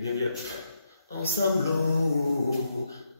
Bien. Ensemble,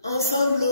ensemble,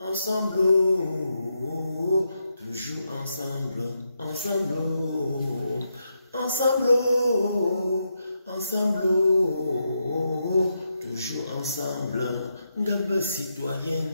ensemble, toujours ensemble, ensemble, ensemble, ensemble, toujours ensemble, Ngaba citoyen,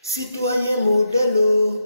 citoyen modèle,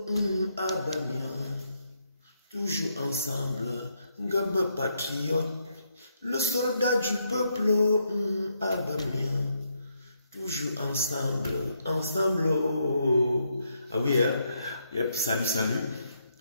hum, Abamien, toujours ensemble, Ngaba patriote. Le soldat du peuple, hum, Abamien, toujours ensemble, ensemble. oh. Ah oui, hein? Salut, salut.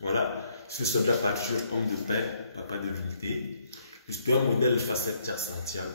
Voilà, ce soldat patriote, homme de paix, papa de l'unité. J'espère modèle facette à Santiago.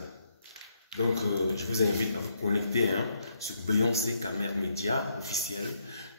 Donc, euh, je vous invite à vous connecter hein, sur Beyoncé Camer Média officiel,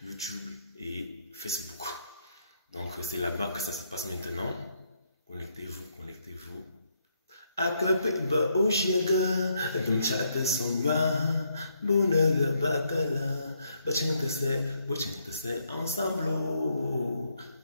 YouTube et Facebook. Donc, c'est là-bas que ça se passe maintenant. Connectez-vous.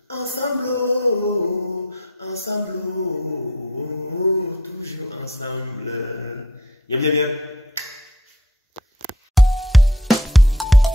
Ensemble, ensemble, toujours ensemble. Bien, bien, bien.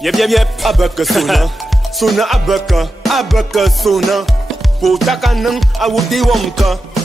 Yep, yep, yep, abaka sona. Sona abaka, abaka sona. Po takanang awudi wonka.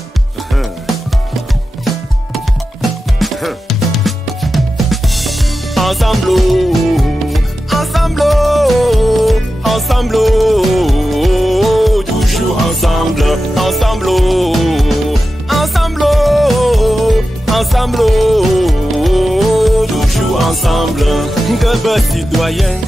Gaba citoyen,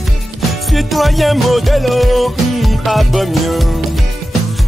citoyen modèle, oh, hum, ah ben mieux.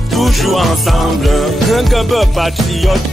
Toujours ensemble, Gaba patriote,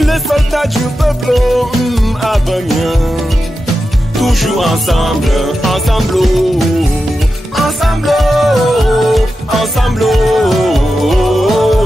les soldats du peuple, oh, hum, ah ben mieux toujours ensemble, ensemble, ensemble, ensemble,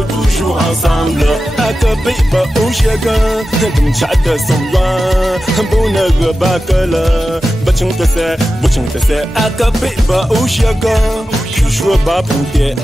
toujours ensemble. Akabe ba oshaga, dum chata somwa, bona bakala, bachung tase, bachung tase. Akabe ba oshaga, toujours ba pute.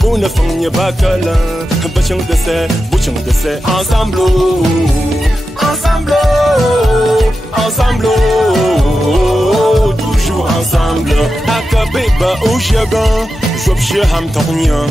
Bona fanya bakala, bachung tase, bachung tase. Ensemble, oh, ensemble, oh, ensemble, oh, toujours ensemble. Akabe ba oshaga, jwab ham tornya.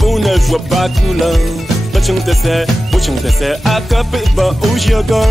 Bona jwab bakula, bachung tase, bachung tase. Akabe ba oshaga,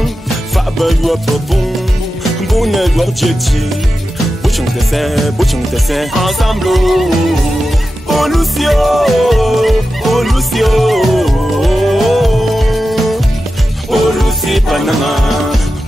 fa ba jwab bon, bona jwab jeji. Bachung tase, bachung tase. Ensemble, oh, oh Lucio, oh Lucio. Polu c'est pas nana,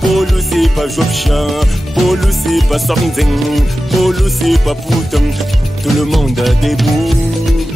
Polu c'est pas jobchin, Polu c'est pas something, Polu c'est pas poutin, tout le monde debout.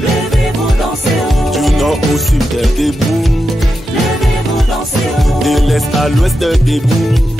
Levez-vous, dansez haut. Du nord au sud debout, Levez-vous, dansez haut. de l'est à l'ouest est debout,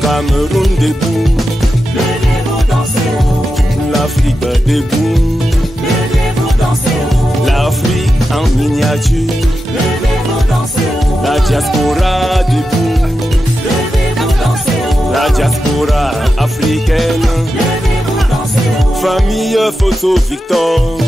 Cameroun debout, Levez-vous, dansez l'Afrique debout, Levez-vous, dansez l'Afrique en miniature, Levez-vous, dansez la diaspora debout, Levez-vous, dansez la diaspora africaine. Levez-vous, dansez. Famille photo Victor.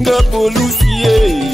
De policier De policier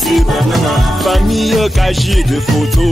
polusi banana de foto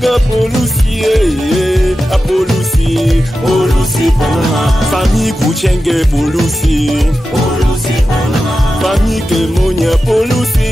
Ga polusi e A polusi. Polusi kuchenge polusi. Polusi banana Fami kemonye polusi.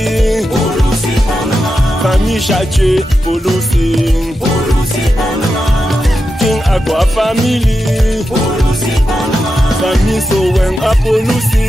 Polusi banana Fami chache polusi. Polusi banana King Aqua family. Polusi banana Fami sowen a polusi.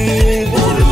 Polusi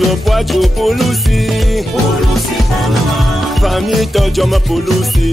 Ciobăciu polusi Polusi panama Famille tojo ma polusi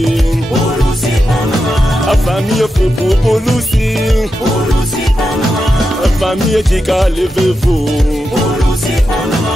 Polusi panama A famille fupu polusi Polusi panama A famille jika levez-vous Polusi panama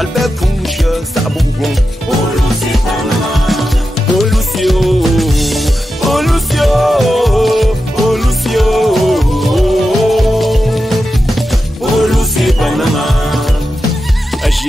Albert Kouche, Sabougon Polusi panama Polusi oh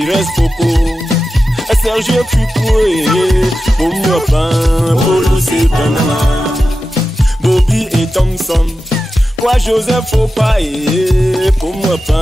Agires Coco Sergio Fukue Pour moi pain Polusi Banana Bobby et Thompson Moi Joseph Fopaye Pour moi pain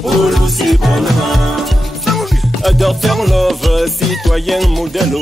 Polusi Banana Adore faire love, citoyen modèle,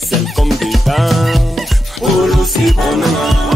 celle comme des temps. Polo si bonama.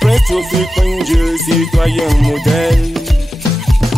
Prince Trophy, Dieu, citoyen modèle.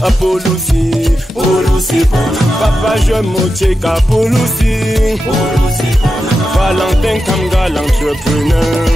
Apolosi, Polo si bonama. Papa je mocheka Polosi, Polo si bonama. Valentin Kamga l'entrepreneur.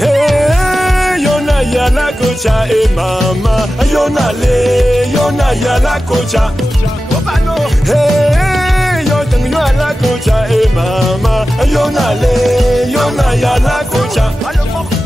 Hey, yona yala kocha e mama, yona le, yona yala kocha. Hey, yona yala kocha e mama, yona le, yona yala kocha.